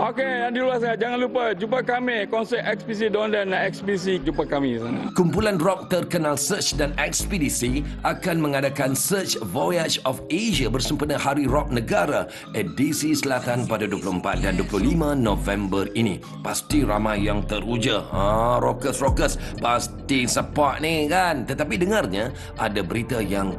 Okey, yang di luar sana jangan lupa jumpa kami konsert ekspedisi Don dan ekspedisi jumpa kami sana. Kumpulan rock terkenal Search dan Ekspedisi akan mengadakan Search Voyage of Asia bersempena Hari Rock Negara edisi Selatan pada 24 dan 25 November ini. Pasti ramai yang teruja. Ha, rockers-rockers pasti support ni kan. Tetapi dengarnya ada berita yang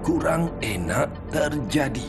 kurang enak terjadi.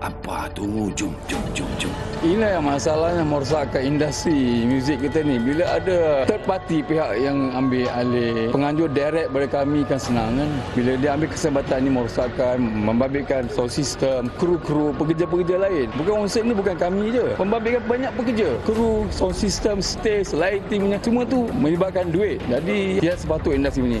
Apa tu? Jom, jom, jom, jom. Inilah yang masalahnya merosakkan industri muzik kita ni. Bila ada third party pihak yang ambil alih penganjur direct pada kami kan senang kan. Bila dia ambil kesempatan ni merosakkan, membabitkan sound system, kru-kru, pekerja-pekerja lain. Bukan konsert ni bukan kami je. Membabitkan banyak pekerja. Kru, sound system, stage, lighting, semua tu melibatkan duit. Jadi dia sepatut industri ni.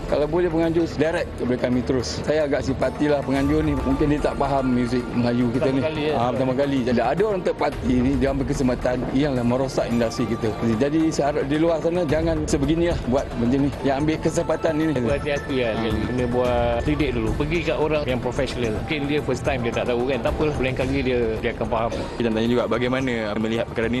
Kalau boleh penganjur direct kepada kami terus. Saya agak simpatilah penganjur ni. Mungkin dia tak faham muzik Melayu kita ni. kali, ya? Ah, pertama kali. Jadi ada orang third party ni dia ambil kesempatan yang merosak industri kita. Jadi saya harap di luar sana jangan sebeginilah buat macam ni. Yang ambil kesempatan ni. Berhati-hati lah kan. Kena buat didik dulu. Pergi kat orang yang profesional. Mungkin dia first time dia tak tahu kan. Tak apalah. Lain kali dia dia akan faham. Kita tanya juga bagaimana melihat perkara ini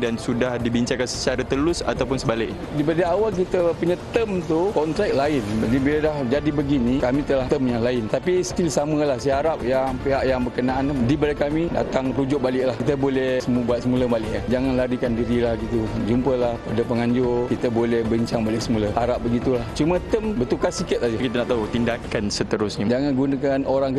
dan sudah dibincangkan secara telus ataupun sebalik. Daripada awal kita punya term tu kontrak lain. Jadi bila dah jadi begini kami telah term yang lain. Tapi still samalah. Saya harap yang pihak yang berkenaan di balik kami datang rujuk balik lah. Kita boleh semua buat semula balik. Ya. Jangan larikan diri lah gitu. Jumpalah pada penganjur. Kita boleh bincang balik semula. Harap begitulah. Cuma term bertukar sikit saja. Kita nak tahu tindakan seterusnya. Jangan gunakan orang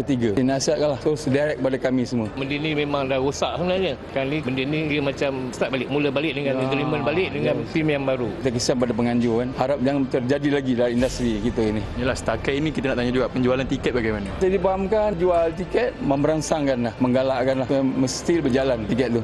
ketiga. Nasihatkanlah. So direct pada kami semua. Benda ni memang dah rosak sebenarnya. Kali benda ni dia macam start balik. Mula balik dengan Ya. agreement balik dengan tim yang baru. Kita kisah pada penganjur kan. Harap jangan terjadi lagi dalam industri kita ini. Yalah setakat ini kita nak tanya juga penjualan tiket bagaimana? Saya dipahamkan jual tiket memberangsangkan lah, menggalakkan lah. Mesti berjalan tiket tu.